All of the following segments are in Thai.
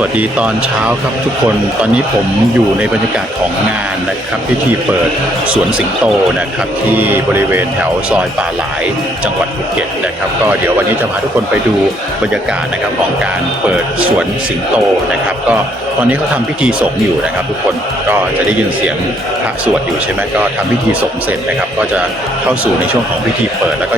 สวัสดีตอนเช้าครับทุกคนตอนนี้ผมอยู่ในบรรยากาศของงานนะครับพิธีเปิดสวนสิงโตนะครับ ที่บริเวณแถวซอยป่าหลายจังหวัดภูเก็ตนะครับ ก็เดี๋ยววันนี้จะพาทุกคนไปดูบรรยากาศนะครับของการเปิดสวนสิงโตนะครับ ก็ตอนนี้เขาทำพิธีสงฆ์อยู่นะครับ ทุกคนก็จะได้ยินเสียงพระสวดอยู่ใช่ไหมก็ทำพิธีสงฆ์เสร็จนะครับ ก็จะเข้าสู่ในช่วงของพิธีเปิด แล้วก็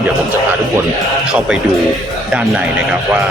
เดี๋ยวผมจะพาทุกคนเข้าไปดู ด้านในนะครับว่า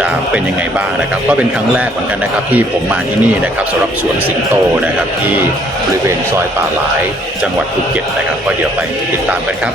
จะเป็นยังไงบ้างนะครับ ก็เป็นครั้งแรกเหมือนกันนะครับ ที่ผมมาที่นี่นะครับสำหรับสวนสิงโตนะครับที่บริเวณซอยป่าหลาย จังหวัดภูเก็ตนะครับ ก็เดี๋ยวไปติดตามกันครับ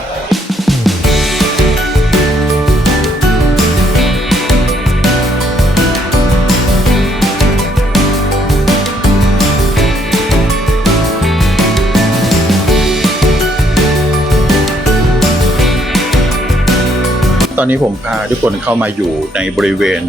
ตอนนี้ผมพาทุกคนเข้ามาอยู่ในบริเวณ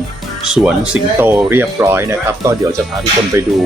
สวนสิงโตเรียบร้อยนะครับ ก็เดี๋ยวจะพาทุกคนไปดู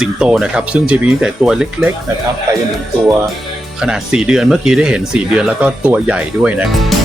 สิงโตนะครับ ซึ่งจะมีตั้งแต่ตัวเล็ก ๆ นะครับ ไปจนถึงตัวขนาด 4 เดือนเมื่อกี้ได้เห็น 4 เดือนแล้วก็ตัวใหญ่ด้วยนะคริ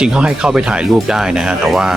ริง ๆเขาให้เข้าไปถ่ายรูปได้นะฮะแต่ว่า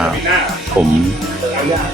ผม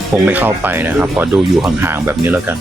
คงไม่เข้าไปนะครับ ขอดูอยู่ห่างๆแบบนี้แล้วกัน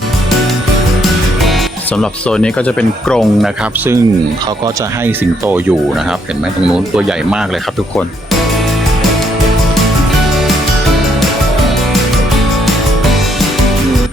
สำหรับโซนนี้ก็จะเป็นกรงนะครับ ซึ่งเขาก็จะให้สิงโตอยู่นะครับ เห็นไหมตรงนู้นตัวใหญ่มากเลยครับทุกคน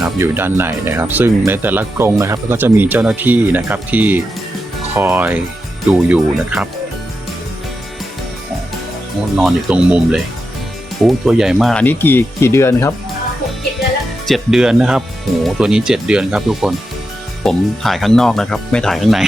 ครับอยู่ด้านในนะครับ ซึ่งในแต่ละกรงนะครับก็จะมีเจ้าหน้าที่นะครับที่คอยดูอยู่นะครับ โอ้นอนอยู่ตรงมุมเลยโอ้ตัวใหญ่มาก อันนี้กี่กี่เดือนครับหกเจ็ดเดือนแล้วเจ็ดเดือนนะครับโอ้ตัวนี้เจ็ดเดือนครับ ทุกคน ผมถ่ายข้างนอกนะครับ ไม่ถ่ายข้างใน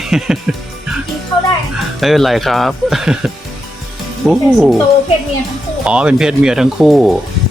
กินเข้าได้นะคะไม่เป็นไรครับโอ้เป็นสิงโตเพศเมียทั้งคู่อ๋อเป็นเพศเมียทั้งคู่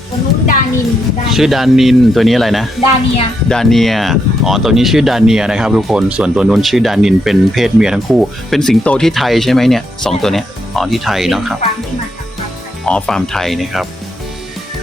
ตัวนู้นดานินดานินชื่อดานินตัวนี้อะไรนะ ดาเนียดาเนีย อ๋อ ตัวนี้ชื่อดาเนียนะครับทุกคน ส่วนตัวนู้นชื่อดานิน เป็นเพศเมียทั้งคู่ เป็นสิงโตที่ไทยใช่ไหมเนี่ยสองตัวเนี้ย อ๋อที่ไทยเนาะครับฟาร์มที่มาจากฟาร์มไทยอ๋อฟาร์มไทยนะครับ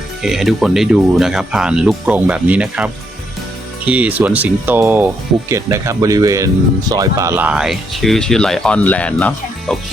โอเคให้ทุกคนได้ดูนะครับ ผ่านลูกกรงแบบนี้นะครับ ที่สวนสิงโตภูเก็ตนะครับ บริเวณซอยป่าหลาย ชื่อชื่อไลออนแลนด์เนาะโอเค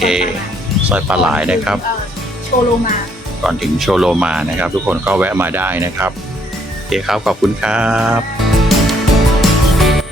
ซอยป่าหลายนะครับเอ่อโชโลมา ก่อนถึงโชโลมานะครับ ทุกคนก็แวะมาได้นะครับโอเคครับขอบคุณครับ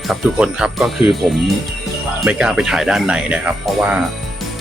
ครับทุกคนครับก็คือผมไม่กล้าไปถ่ายด้านในนะครับ เพราะว่า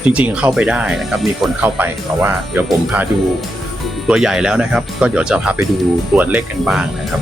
จริงๆเข้าไปได้นะครับมีคนเข้าไปแต่ว่าเดี๋ยวผมพาดูตัวใหญ่แล้วนะครับ ก็เดี๋ยวจะพาไปดูตัวเล็กกันบ้างนะครับ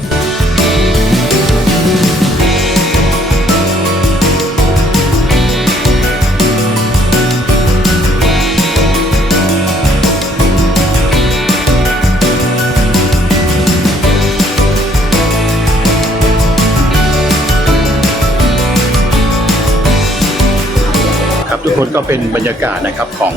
ทุกคนก็เป็นบรรยากาศนะครับของ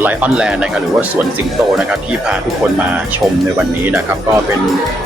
ไลออนแลนด์นะครับหรือว่าสวนสิงโตนะครับที่พาทุกคนมาชมในวันนี้นะครับ ก็เป็น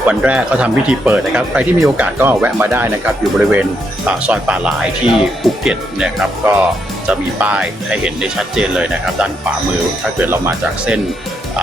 วันแรกเขาทำพิธีเปิดนะครับ ใครที่มีโอกาสก็แวะมาได้นะครับ อยู่บริเวณซอยป่าหลายที่ภูเก็ตนะครับ ก็จะมีป้ายให้เห็นได้ชัดเจนเลยนะครับ ด้านขวามือถ้าเกิดเรามาจากเส้นอ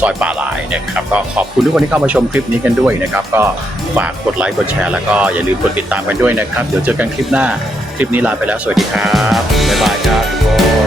ซอยป่าหลายนะครับก็ขอบคุณทุกคนที่เข้ามาชมคลิปนี้กันด้วยนะครับ ก็ฝากกดไลค์กดแชร์แล้วก็อย่าลืมกดติดตามกันด้วยนะครับ เดี๋ยวเจอกันคลิปหน้า ลิปนี้ลาไปแล้วสวัสดีครับบ๊ายบายครับทุกคน